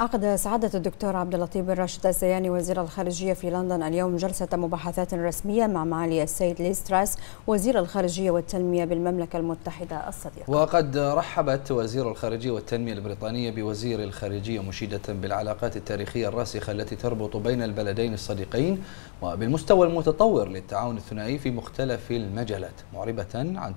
عقد سعادة الدكتور عبد اللطيف بن راشد الزياني وزير الخارجية في لندن اليوم جلسة مباحثات رسمية مع معالي السيد ليستراس وزير الخارجية والتنمية بالمملكة المتحدة الصديقة. وقد رحبت وزير الخارجية والتنمية البريطانية بوزير الخارجية مشيدة بالعلاقات التاريخية الراسخة التي تربط بين البلدين الصديقين وبالمستوى المتطور للتعاون الثنائي في مختلف المجالات معربة عن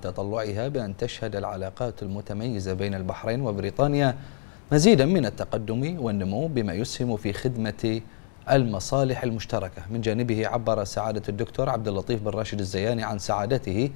تطلعها بأن تشهد العلاقات المتميزة بين البحرين وبريطانيا مزيدا من التقدم والنمو بما يسهم في خدمة المصالح المشتركة. من جانبه عبر سعادة الدكتور عبد اللطيف بن راشد الزياني عن سعادته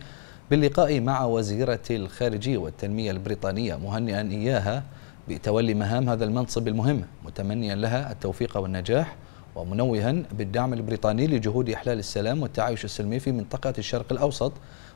باللقاء مع وزيرة الخارجية والتنمية البريطانية مهنئا إياها بتولي مهام هذا المنصب المهم متمنيا لها التوفيق والنجاح ومنوها بالدعم البريطاني لجهود إحلال السلام والتعايش السلمي في منطقة الشرق الأوسط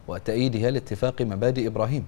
وتأييدها لاتفاق مبادئ إبراهيم.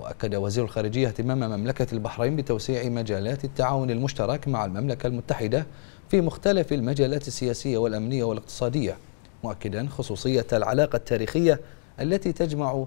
وأكد وزير الخارجية اهتمام مملكة البحرين بتوسيع مجالات التعاون المشترك مع المملكة المتحدة في مختلف المجالات السياسية والأمنية والاقتصادية مؤكدا خصوصية العلاقة التاريخية التي تجمع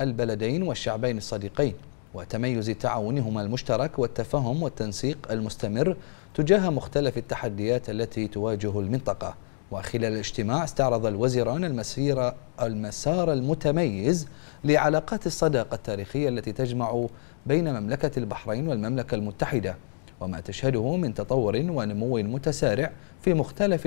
البلدين والشعبين الصديقين. وتميز تعاونهما المشترك والتفاهم والتنسيق المستمر تجاه مختلف التحديات التي تواجه المنطقة. وخلال الاجتماع استعرض الوزيران المسير المسار المتميز لعلاقات الصداقة التاريخية التي تجمع بين مملكة البحرين والمملكة المتحدة وما تشهده من تطور ونمو متسارع في مختلف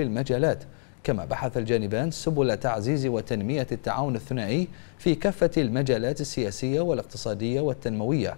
المجالات كما بحث الجانبان سبل تعزيز وتنمية التعاون الثنائي في كافة المجالات السياسية والاقتصادية والتنموية.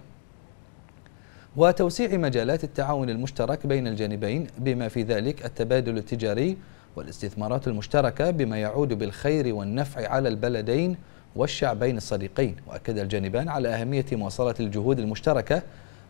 وتوسيع مجالات التعاون المشترك بين الجانبين بما في ذلك التبادل التجاري والاستثمارات المشتركة بما يعود بالخير والنفع على البلدين والشعبين الصديقين. وأكد الجانبان على أهمية مواصلة الجهود المشتركة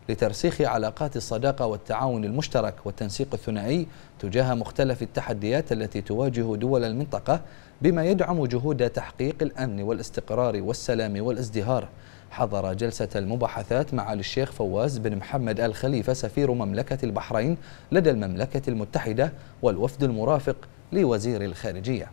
لترسيخ علاقات الصداقة والتعاون المشترك والتنسيق الثنائي تجاه مختلف التحديات التي تواجه دول المنطقة بما يدعم جهود تحقيق الأمن والاستقرار والسلام والازدهار. حضر جلسة المباحثات مع الشيخ فواز بن محمد آل خليفة سفير مملكة البحرين لدى المملكة المتحدة والوفد المرافق لوزير الخارجية.